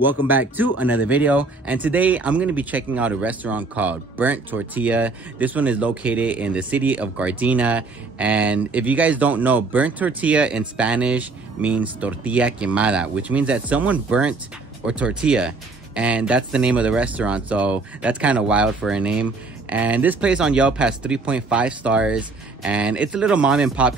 welcome back to another video and today i'm going to be checking out a restaurant called burnt tortilla this one is located in the city of gardena and if you guys don't know burnt tortilla in spanish means tortilla quemada which means that someone burnt or tortilla and that's the name of the restaurant so that's kind of wild for a name and this place on Yelp has 3.5 stars and it's a little mom and pop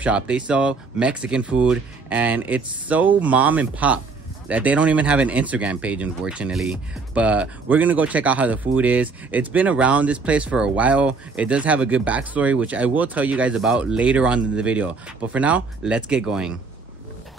shop. They sell Mexican food and it's so mom and pop they don't even have an Instagram page unfortunately. But we're gonna go check out how the food is. It's been around this place for a while. It does have a good backstory which I will tell you guys about later on in the video. But for now let's get going.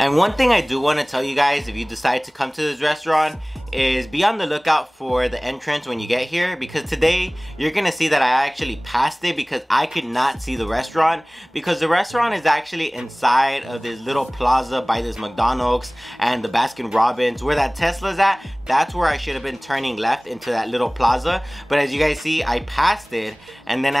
And one thing I do want to tell you guys if you decide to come to this restaurant is be on the lookout for the entrance when you get here because today you're gonna see that I actually passed it because I could not see the restaurant because the restaurant is actually inside of this little plaza by this McDonald's and the Baskin Robbins. Where that Tesla's at that's where I should have been turning left into that little plaza. But as you guys see I passed it and then I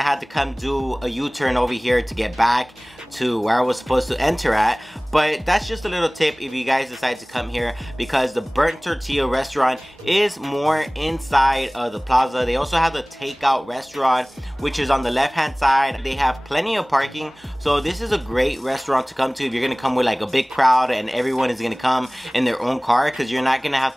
had to come do a u-turn over here to get back to where I was supposed to enter at. But that's just a little tip if you guys decide to come here because the Burnt Tortilla restaurant is more inside of the plaza. They also have the takeout restaurant which is on the left hand side. They have plenty of parking. So this is a great restaurant to come to if you're gonna come with like a big crowd and everyone is gonna come in their own car because you're not gonna have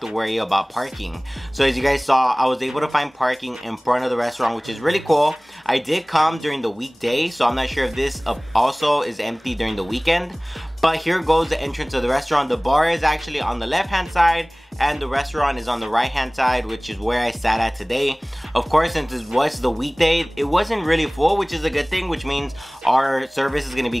to worry about parking. So as you guys saw, I was able to find parking in front of the restaurant which is really cool. I did come during the weekday so I'm not sure if this uh, also is empty during the weekend. But here goes the entrance of the restaurant. The bar is actually on the left hand side and the restaurant is on the right hand side which is where I sat at today. Of course since it was the weekday it wasn't really full which is a good thing which means our service is going to be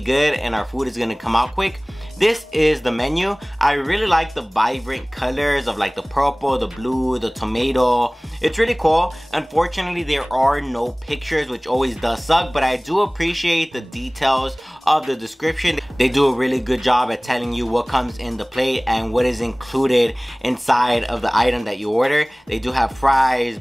good and our food is going to come out quick. This is the menu. I really like the vibrant colors of like the purple, the blue, the tomato. It's really cool. Unfortunately, there are no pictures, which always does suck, but I do appreciate the details of the description. They do a really good job at telling you what comes in the plate and what is included inside of the item that you order. They do have fries,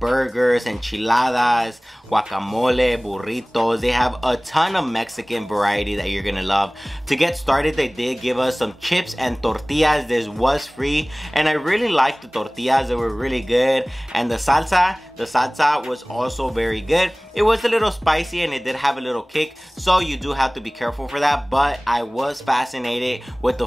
burgers, enchiladas, guacamole, burritos. They have a ton of Mexican variety that you're gonna love. To get started, they did give us some chips and tortillas. This was free and I really liked the tortillas. They were really good. And the salsa, the salsa was also very good. It was a little spicy and it did have a little kick. So you do have to be careful for that. But I was fascinated with the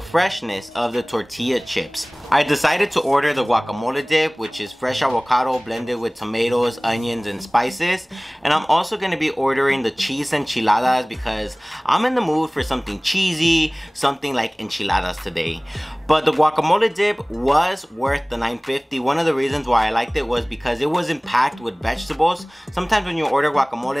freshness of the tortilla chips. I decided to order the guacamole dip, which is fresh avocado blended with tomatoes, onions, and spices. And I'm also going to be ordering the cheese enchiladas because I'm in the mood for something cheesy, something like enchiladas today. But the guacamole dip was worth the 9.50. One of the reasons why I liked it was because it wasn't packed with vegetables. Sometimes when you order guacamole,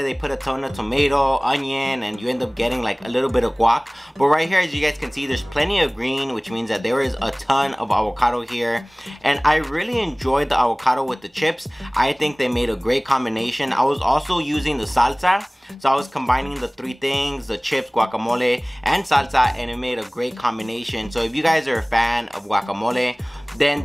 they put a ton of tomato, onion, and you end up getting like a little bit of guac. But right here, as you guys can see, there's plenty of green, which means that there is a ton of avocado here. And I really enjoyed the avocado with the chips. I think they made a great combination. I was also using the salsa so I was combining the three things, the chips, guacamole, and salsa, and it made a great combination. So if you guys are a fan of guacamole, then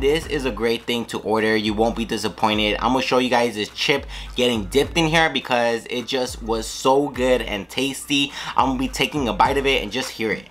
this is a great thing to order. You won't be disappointed. I'm gonna show you guys this chip getting dipped in here because it just was so good and tasty. I'm gonna be taking a bite of it and just hear it.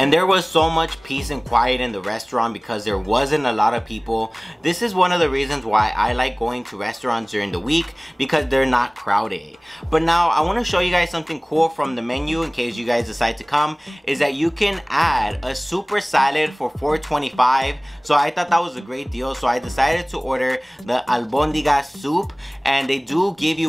And there was so much peace and quiet in the restaurant because there wasn't a lot of people. This is one of the reasons why I like going to restaurants during the week because they're not crowded. But now I want to show you guys something cool from the menu in case you guys decide to come is that you can add a super salad for 4.25. So I thought that was a great deal. So I decided to order the albondiga soup and they do give you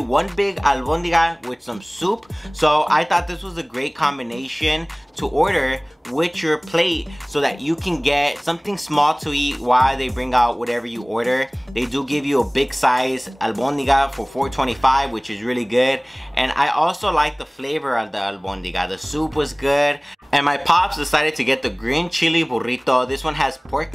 one big albondiga with some soup. So I thought this was a great combination to order with your plate so that you can get something small to eat while they bring out whatever you order. They do give you a big size albondiga for 4.25 which is really good and I also like the flavor of the albondiga. The soup was good. And my pops decided to get the green chili burrito. This one has pork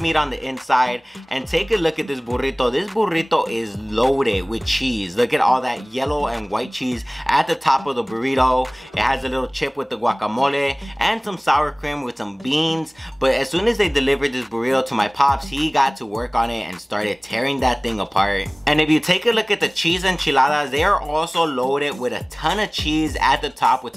meat on the inside. And take a look at this burrito. This burrito is loaded with cheese. Look at all that yellow and white cheese at the top of the burrito. It has a little chip with the guacamole and some sour cream with some beans. But as soon as they delivered this burrito to my pops, he got to work on it and started tearing that thing apart. And if you take a look at the cheese enchiladas, they are also loaded with a ton of cheese at the top with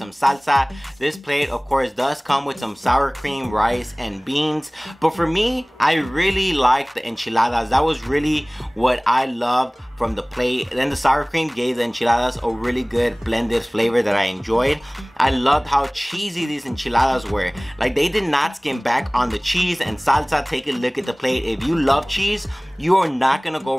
some salsa. This plate, of course, does come come with some sour cream, rice, and beans. But for me, I really like the enchiladas. That was really what I loved from the plate. Then the sour cream gave the enchiladas a really good blended flavor that I enjoyed. I loved how cheesy these enchiladas were. Like they did not skim back on the cheese and salsa. Take a look at the plate. If you love cheese, you are not gonna go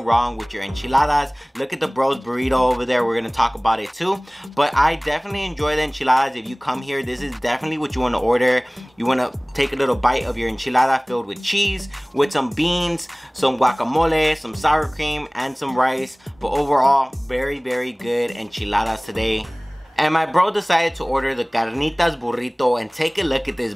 wrong with your enchiladas. Look at the bros burrito over there. We're gonna talk about it too. But I definitely enjoy the enchiladas. If you come here, this is definitely what you wanna order. You wanna take a little bite of your enchilada filled with cheese, with some beans, some guacamole, some sour cream, and some rice. But overall, very, very good enchiladas today. And my bro decided to order the carnitas burrito and take a look at this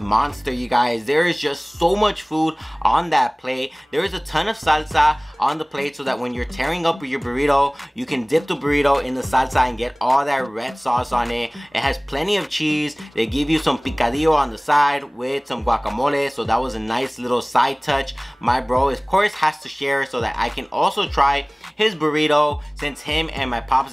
monster, you guys. There is just so much food on that plate. There is a ton of salsa on the plate so that when you're tearing up your burrito, you can dip the burrito in the salsa and get all that red sauce on it. It has plenty of cheese. They give you some picadillo on the side with some guacamole. So that was a nice little side touch. My bro, of course, has to share so that I can also try his burrito since him and my pops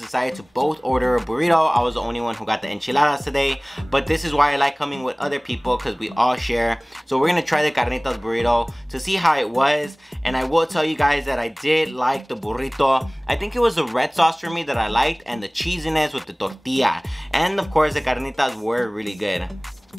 decided to both order a burrito. I was the only only one who got the enchiladas today. But this is why I like coming with other people because we all share. So we're to try the carnitas burrito to see how it was. And I will tell you guys that I did like the burrito. I think it was the red sauce for me that I liked and the cheesiness with the tortilla. And of course the carnitas were really good.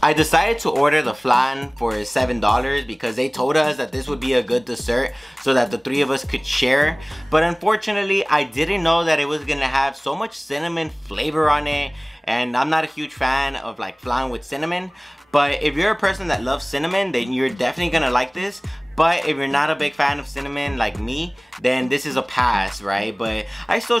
I decided to order the flan for $7 because they told us that this would be a good dessert so that the three of us could share. But unfortunately, I didn't know that it was gonna have so much cinnamon flavor on it. And I'm not a huge fan of like flan with cinnamon. But if you're a person that loves cinnamon, then you're definitely gonna like this. But if you're not a big fan of cinnamon like me, then this is a pass, right? But I still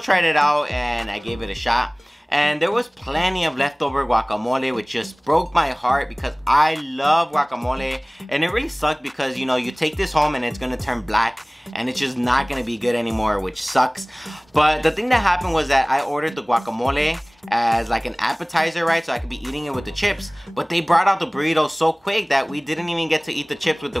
tried it out and I gave it a shot and there was plenty of leftover guacamole which just broke my heart because I love guacamole. And it really sucked because you know you take this home and it's gonna turn black and it's just not gonna be good anymore which sucks. But the thing that happened was that I ordered the guacamole as like an appetizer right? So I could be eating it with the chips. But they brought out the burrito so quick that we didn't even get to eat the chips with the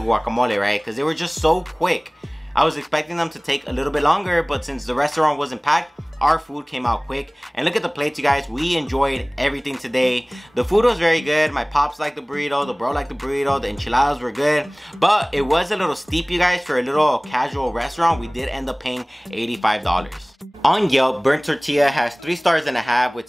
guacamole right? Because they were just so quick. I was expecting them to take a little bit longer but since the restaurant wasn't packed our food came out quick. And look at the plates you guys. We enjoyed everything today. The food was very good. My pops liked the burrito. The bro liked the burrito. The enchiladas were good. But it was a little steep you guys for a little casual restaurant. We did end up paying 85 dollars on Yelp, Burnt Tortilla has 3 stars and a half with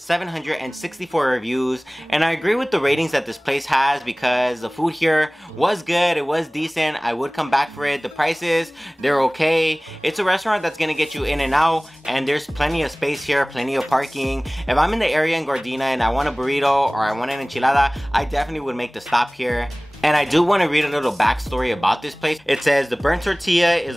764 reviews and I agree with the ratings that this place has because the food here was good, it was decent, I would come back for it, the prices, they're okay. It's a restaurant that's gonna get you in and out and there's plenty of space here, plenty of parking. If I'm in the area in Gardena and I want a burrito or I want an enchilada, I definitely would make the stop here. And I do want to read a little backstory about this place. It says, the Burnt Tortilla is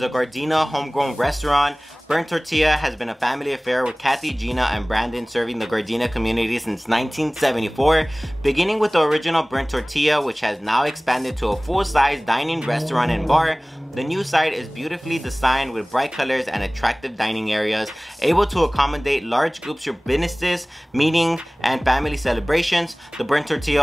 a Gardena homegrown restaurant Burnt Tortilla has been a family affair with Kathy, Gina, and Brandon serving the Gardena community since 1974, beginning with the original Burnt Tortilla, which has now expanded to a full-size dining restaurant and bar. The new site is beautifully designed with bright colors and attractive dining areas, able to accommodate large groups of businesses, meetings, and family celebrations. The Burnt Tortilla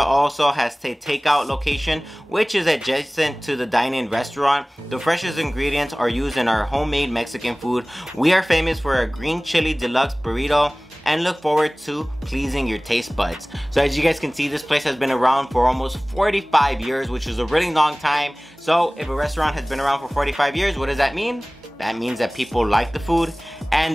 also has a takeout location, which is adjacent to the dining restaurant. The freshest ingredients are used in our homemade Mexican food, we are famous for our green chili deluxe burrito and look forward to pleasing your taste buds. So as you guys can see, this place has been around for almost 45 years, which is a really long time. So if a restaurant has been around for 45 years, what does that mean? That means that people like the food and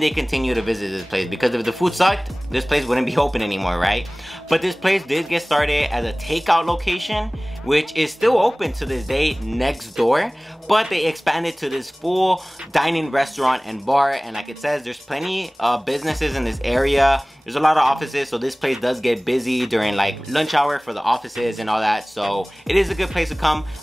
they continue to visit this place because if the food sucked, this place wouldn't be open anymore, right? But this place did get started as a takeout location, which is still open to this day next door, but they expanded to this full dining restaurant and bar. And like it says, there's plenty of businesses in this area. There's a lot of offices, so this place does get busy during like lunch hour for the offices and all that. So it is a good place to come.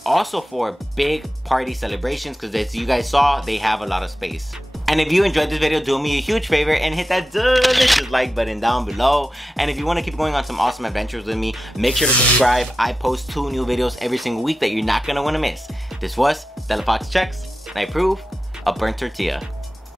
Also for big party celebrations, because as you guys saw, they have a lot of space. And if you enjoyed this video, do me a huge favor and hit that delicious like button down below. And if you want to keep going on some awesome adventures with me, make sure to subscribe. I post two new videos every single week that you're not want to miss. This was De La Fox Checks, and I approve a burnt tortilla.